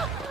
Ah!